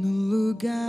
no lugar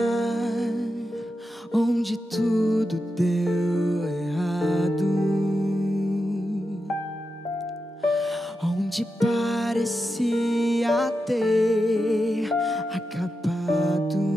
onde tudo deu errado, onde parecia ter acabado.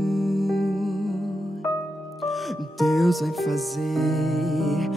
Deus vai fazer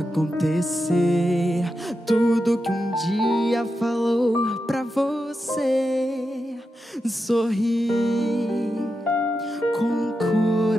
acontecer tudo que um dia falou pra você. Sorrir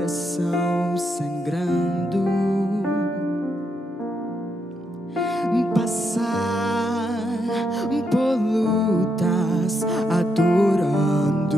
coração sangrando, passar por lutas adorando.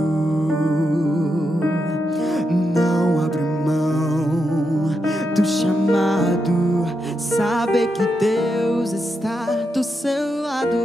Não abre mão do chamado, saber que Deus está do seu lado.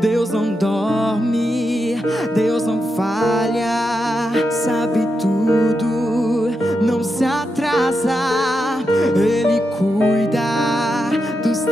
Deus não dorme, Deus não falha,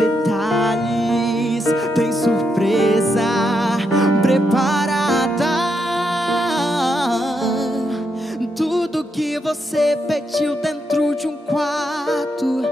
detalhes, tem surpresa preparada. Tudo que você pediu dentro de um quarto,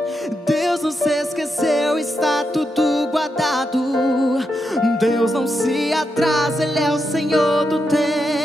Deus não se esqueceu, está tudo guardado. Deus não se atrasa, Ele é o Senhor do tempo.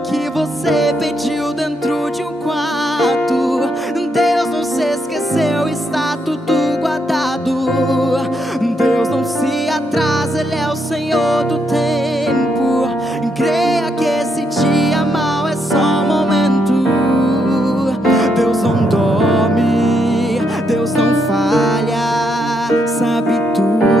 tu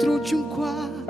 dentro de um quarto.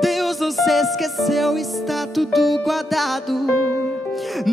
Deus não se esqueceu, está tudo guardado.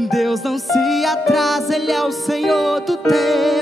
Deus não se atrasa, Ele é o Senhor do tempo.